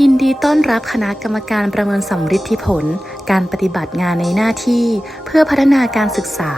ยินดีต้อนรับคณะกรรมการประเมินสำฤทธิผล การปฏิบัติงานในหน้าที่ เพื่อพัฒนาการศึกษา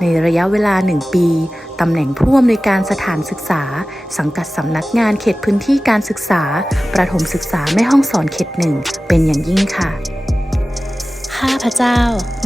ในระยะเวลา 1 ปี ตำแหน่งผู้อำนวยการสถานศึกษา สังกัดสำนักงานเขตพื้นที่การศึกษา ประถมศึกษาแม่ห้องสอนเขตหนึ่ง เป็นอย่างยิ่งค่ะข้าพเจ้า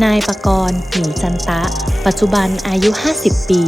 นายประกรณ์หมีจันตะ ปัจจุบันอายุ 50 ปี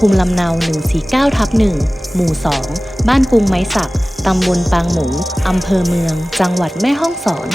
ภูมิลำเนา 149ทับ1หมู่ 2 บ้านกรุงไม้สัก ตำบลปางหมู อำเภอเมือง จังหวัดแม่ฮ่องสอน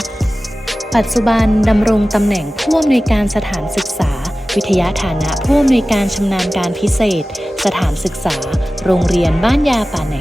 ปัจจุบันดำรงตำแหน่งผู้อำนวยการสถานศึกษา วิทยาฐานะผู้อำนวยการชำนาญการพิเศษ สถานศึกษา โรงเรียนบ้านยาป่าแหน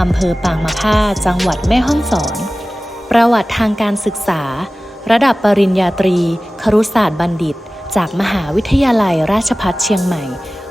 อำเภอปางมะผ้า จังหวัดแม่ฮ่องสอน ประวัติทางการศึกษา ระดับปริญญาตรี ครุศาสตร์บัณฑิต จากมหาวิทยาลัยราชภัฏเชียงใหม่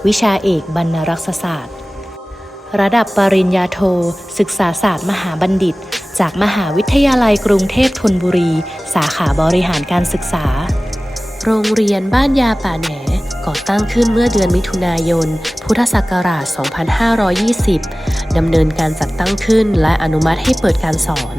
วิชาเอกบรรณรักษศาสตร์ ระดับปริญญาโท ศึกษาศาสตร์ มหาบัณฑิต จากมหาวิทยาลัยกรุงเทพธนบุรี สาขาบริหารการศึกษา โรงเรียนบ้านยาป่าแหนก่อตั้งขึ้นเมื่อเดือนมิถุนายน พุทธศักราช 2520 ดำเนินการจัดตั้งขึ้นและอนุมัติให้เปิดการสอน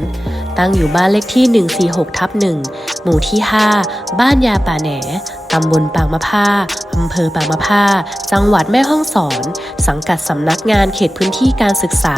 ตั้งอยู่บ้านเลขที่ 146 ทับ 1 หมู่ที่ 5 บ้านยาป่าแหน ตำบลปางมะผ้าอำเภอปางมะผ้า จังหวัดแม่ฮ่องสอน สังกัดสำนักงานเขตพื้นที่การศึกษา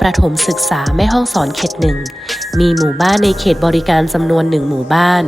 ประถมศึกษาแม่ฮ่องสอนเขตหนึ่ง มีหมู่บ้านในเขตบริการจำนวนหนึ่งหมู่บ้าน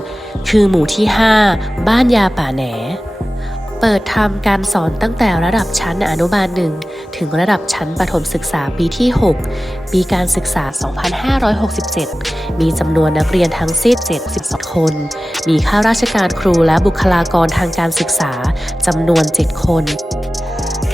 คือหมู่ที่ 5 บ้านยาป่าแหน เปิดทำการสอนตั้งแต่ระดับชั้นอนุบาลหนึ่งถึงระดับชั้นประถมศึกษาปีที่ 6 ปีการศึกษา 2567 มีจำนวนนักเรียนทั้งสิ้น72คน มีข้าราชการครูและบุคลากรทางการศึกษาจำนวน 7 คน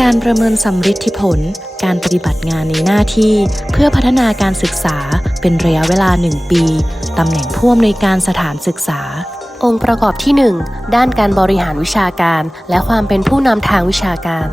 การประเมินสำฤทธิผล การปฏิบัติงานในหน้าที่ เพื่อพัฒนาการศึกษาเป็นระยะเวลา 1 ปี ตำแหน่งผู้อำนวยการสถานศึกษา องค์ประกอบที่ 1 ด้านการบริหารวิชาการ และความเป็นผู้นำทางวิชาการ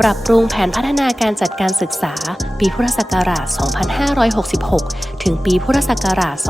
ปรับปรุงแผนพัฒนาการจัดการศึกษา ปีพุทธศักราช 2566 ถึงปีพุทธศักราช 2567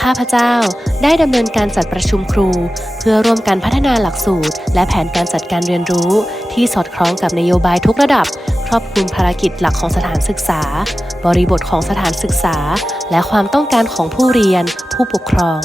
ข้าพเจ้าได้ดำเนินการจัดประชุมครู เพื่อร่วมกันพัฒนาหลักสูตร และแผนการจัดการเรียนรู้ ที่สอดคล้องกับนโยบายทุกระดับ รอบคลุมภารกิจหลักของสถานศึกษา บริบทของสถานศึกษา และความต้องการของผู้เรียน ผู้ปกครอง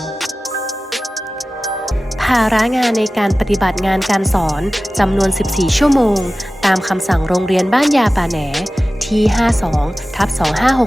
ภาระงานในการปฏิบัติงานการสอนจำนวน 14 ชั่วโมง ตามคำสั่งโรงเรียนบ้านยาป่าแหนที่ 52 ทับ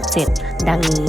2567 ดังนี้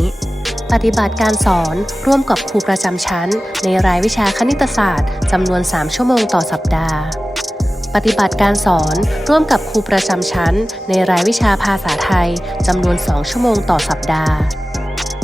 ปฏิบัติการสอนร่วมกับครูประจำชั้น ในรายวิชาคณิตศาสตร์จำนวน 3 ชั่วโมงต่อสัปดาห์ ปฏิบัติการสอนร่วมกับครูประจำชั้น ในรายวิชาภาษาไทยจำนวน 2 ชั่วโมงต่อสัปดาห์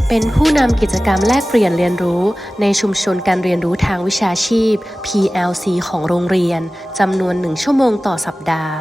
เป็นผู้นำกิจกรรมแลกเปลี่ยนเรียนรู้ ในชุมชนการเรียนรู้ทางวิชาชีพ PLC ของโรงเรียนจำนวน 1 ชั่วโมงต่อสัปดาห์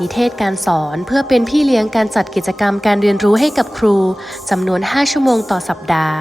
นิเทศการสอนเพื่อเป็นพี่เลี้ยงการจัดกิจกรรมการเรียนรู้ให้กับครูจำนวน 5 ชั่วโมงต่อสัปดาห์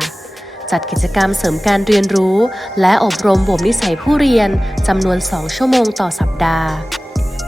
จัดกิจกรรมเสริมการเรียนรู้ และอบรมบ่มนิสัยผู้เรียนจำนวน 2 ชั่วโมงต่อสัปดาห์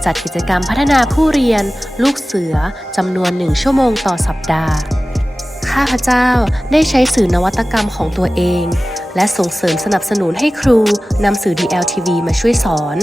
จัดกิจกรรมพัฒนาผู้เรียน ลูกเสือจำนวน 1 ชั่วโมงต่อสัปดาห์ ข้าพเจ้าได้ใช้สื่อนวัตกรรมของตัวเอง และส่งเสริมสนับสนุนให้ครูนำสื่อ DLTV มาช่วยสอน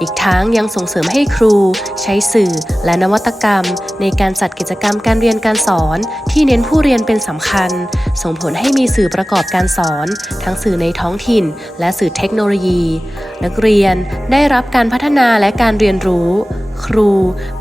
อีกทั้งยังส่งเสริมให้ครู ใช้สื่อ และนวัตกรรม ในการจัดกิจกรรมการเรียนการสอน ที่เน้นผู้เรียนเป็นสำคัญ ส่งผลให้มีสื่อประกอบการสอน ทั้งสื่อในท้องถิ่น และสื่อเทคโนโลยี นักเรียนได้รับการพัฒนาและการเรียนรู้ ครู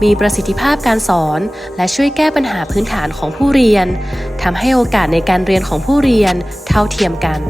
มีประสิทธิภาพการสอน และช่วยแก้ปัญหาพื้นฐานของผู้เรียนทำให้โอกาสในการเรียนของผู้เรียนเท่าเทียมกัน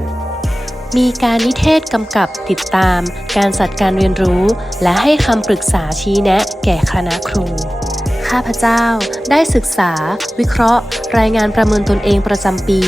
มีการนิเทศกำกับติดตาม การจัดการเรียนรู้ และให้คำปรึกษาชี้แนะ แก่คณะครู ข้าพเจ้า ได้ศึกษา วิเคราะห์ รายงานประเมินตนเองประจำปี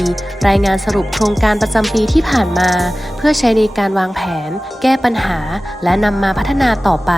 รายงานสรุปโครงการประจำปีที่ผ่านมา เพื่อใช้ในการวางแผน แก้ปัญหา และนำมาพัฒนาต่อไป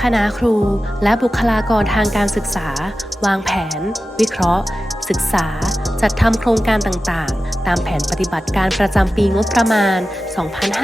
คณะครูและบุคลากรทางการศึกษา วางแผน วิเคราะห์ ศึกษา จัดทำโครงการต่างๆ ตามแผนปฏิบัติการประจำปีงบประมาณ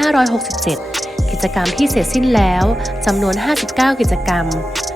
2567 กิจกรรมที่เสร็จสิ้นแล้วจำนวน 59 กิจกรรม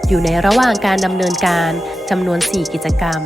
อยู่ในระหว่างการดำเนินการจำนวน 4 กิจกรรม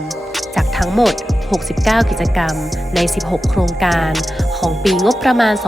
จากทั้งหมด 69 กิจกรรมใน 16 โครงการของปีงบประมาณ 2567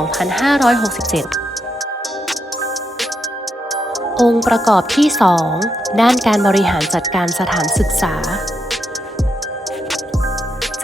องค์ประกอบที่ 2 ด้านการบริหารจัดการสถานศึกษา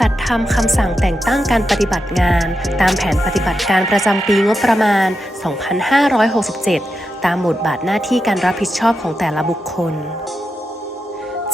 จัดทำคำสั่งแต่งตั้งการปฏิบัติงาน ตามแผนปฏิบัติการประจำปีงบประมาณ 2567 ตามบทบาทหน้าที่การรับผิดชอบของแต่ละบุคคล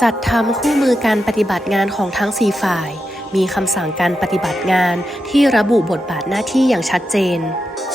จัดทำคู่มือการปฏิบัติงานของทั้ง 4 ฝ่าย มีคำสั่งการปฏิบัติงานที่ระบุบทบาทหน้าที่อย่างชัดเจน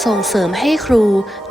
ส่งเสริมให้ครู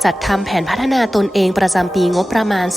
จัดทำแผนพัฒนาตนเองประจำปีงบประมาณ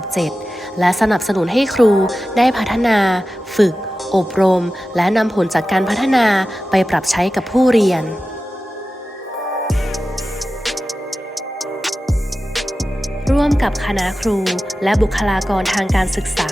2567 และสนับสนุนให้ครูได้พัฒนา ฝึก อบรม และนำผลจากการพัฒนาไปปรับใช้กับผู้เรียนร่วมกับคณะครูและบุคลากรทางการศึกษา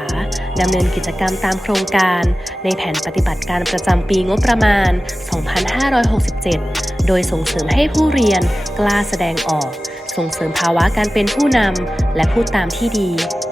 ดำเนินกิจกรรมตามโครงการ ในแผนปฏิบัติการประจำปีงบประมาณ 2567 โดยส่งเสริมให้ผู้เรียนกล้าแสดงออก ส่งเสริมภาวะการเป็นผู้นำและผู้ตามที่ดี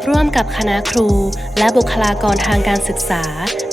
ร่วมกับคณะครู และบุคลากรทางการศึกษา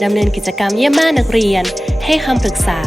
ดำเนินกิจกรรมเยี่ยมบ้านนักเรียน ให้คำปรึกษา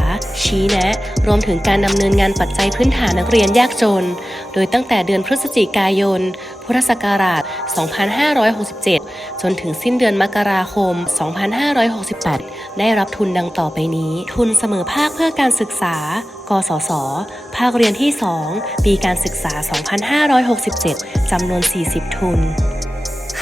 ชี้แนะ รวมถึงการดำเนินงานปัจจัยพื้นฐานนักเรียนยากจน โดยตั้งแต่เดือนพฤศจิกายน พุทธศักราช 2567 จนถึงสิ้นเดือนมกราคม 2568 ได้รับทุนดังต่อไปนี้ ทุนเสมอภาคเพื่อการศึกษา กสศภาคเรียนที่ 2 ปีการศึกษา 2567 จำนวน 40 ทุน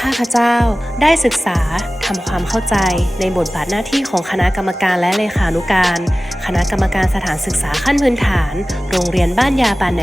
ข้าพเจ้าได้ศึกษาทำความเข้าใจในบทบาทหน้าที่ของคณะกรรมการและเลขานุการ คณะกรรมการสถานศึกษาขั้นพื้นฐาน โรงเรียนบ้านยาป่าแหน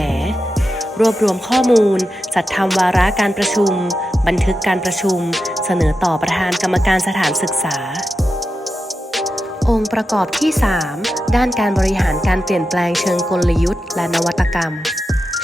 รวบรวมข้อมูล จัดทำวาระการประชุม บันทึกการประชุม เสนอต่อประธานกรรมการสถานศึกษา องค์ประกอบที่ 3 ด้านการบริหารการเปลี่ยนแปลงเชิงกลยุทธ์ และนวัตกรรม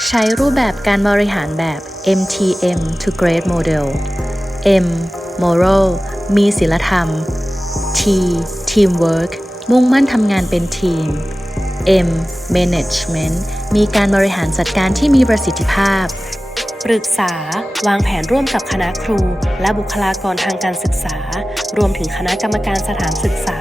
ใช้รูปแบบการบริหารแบบ MTM to Grade Model M Moral มีศีลธรรม T Teamwork มุ่งมั่นทำงานเป็นทีม M Management มีการบริหารจัดการที่มีประสิทธิภาพ ปรึกษาวางแผนร่วมกับคณะครู และบุคลากรทางการศึกษา รวมถึงคณะกรรมการสถานศึกษา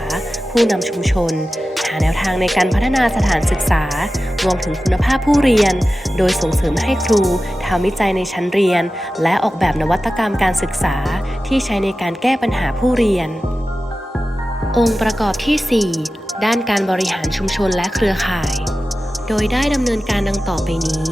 ผู้นำชุมชนาแนวทางในการพัฒนาสถานศึกษา รวมถึงคุณภาพผู้เรียน โดยส่งเสริมให้ครูทำวิจัยในชั้นเรียน และออกแบบนวัตกรรมการศึกษา ที่ใช้ในการแก้ปัญหาผู้เรียน องค์ประกอบที่ 4 ด้านการบริหารชุมชนและเครือข่าย โดยได้ดำเนินการดังต่อไปนี้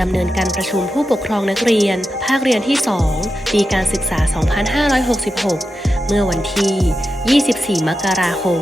ดำเนินการประชุมผู้ปกครองนักเรียน ภาคเรียนที่ 2 ปีการศึกษา 2566 เมื่อวันที่ 24 มกราคม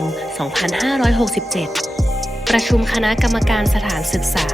2567 ประชุมคณะกรรมการสถานศึกษา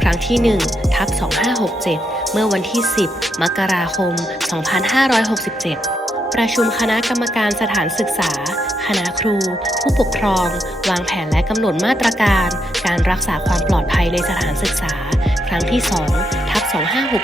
ครั้งที่ 1 ทับ 2567 เมื่อวันที่ 10 มกราคม 2567ประชุมคณะกรรมการสถานศึกษา คณะครู ผู้ปกครอง วางแผนและกำหนดมาตรการ การรักษาความปลอดภัยในสถานศึกษา ครั้งที่ 2 ทับ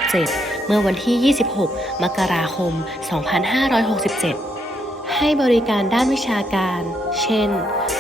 2567 เมื่อวันที่ 26 มกราคม 2567 ให้บริการด้านวิชาการ เช่น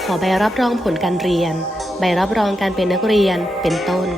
ขอใบรับรองผลการเรียน ใบรับรองการเป็นนักเรียน เป็นต้น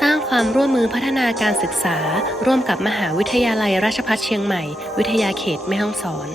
สร้างความร่วมมือพัฒนาการศึกษา ร่วมกับมหาวิทยาลัยราชภัฏเชียงใหม่ วิทยาเขตแม่ฮ่องสอน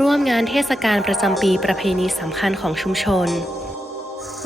ร่วมงานเทศกาลประจำปีประเพณีสำคัญของชุมชน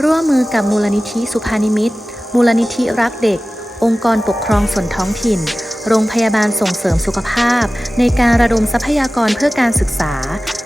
ร่วมมือกับมูลนิธิสุภานิมิตมูลนิธิรักเด็ก องค์กรปกครองส่วนท้องถิ่น โรงพยาบาลส่งเสริมสุขภาพ ในการระดมทรัพยากรเพื่อการศึกษา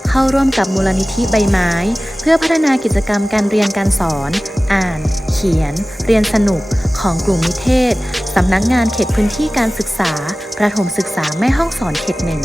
เข้าร่วมกับมูลนิธิใบไม้ เพื่อพัฒนากิจกรรมการเรียนการสอน อ่าน เขียน เรียนสนุกของกลุ่มนิเทศสำนักงานเขตพื้นที่การศึกษา ประถมศึกษาแม่ห้องสอนเขตหนึ่ง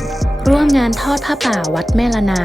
ร่วมงานทอดผ้าป่าวัดแม่ละนา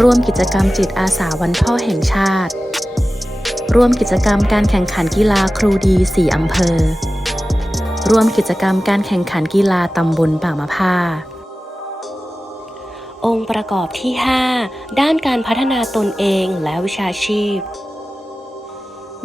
ร่วมกิจกรรมจิตอาสาวันพ่อแห่งชาติ ร่วมกิจกรรมการแข่งขันกีฬาครูดี 4 อำเภอ ร่วมกิจกรรมการแข่งขันกีฬาตำบลป่ามะผ้าองค์ประกอบที่ 5 ด้านการพัฒนาตนเองและวิชาชีพ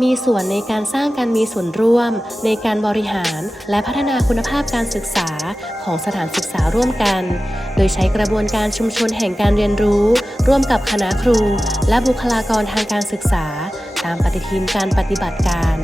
มีส่วนในการสร้างการมีส่วนร่วม ในการบริหารและพัฒนาคุณภาพการศึกษาของสถานศึกษาร่วมกัน โดยใช้กระบวนการชุมชนแห่งการเรียนรู้ ร่วมกับคณะครู และบุคลากรทางการศึกษา ตามปฏิทินการปฏิบัติการ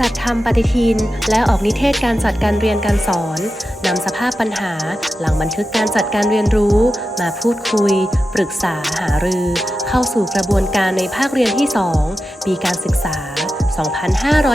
จัดทำปฏิทิน และออกนิเทศการจัดการเรียนการสอนนำสภาพปัญหา หลังบันทึกการจัดการเรียนรู้ มาพูดคุย ปรึกษาหารือ เข้าสู่กระบวนการในภาคเรียนที่ 2 ปีการศึกษา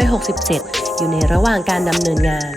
2567 อยู่ในระหว่างการดำเนินงาน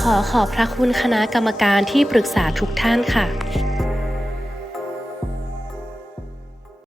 ขอขอบพระคุณคณะกรรมการที่ปรึกษาทุกท่านค่ะ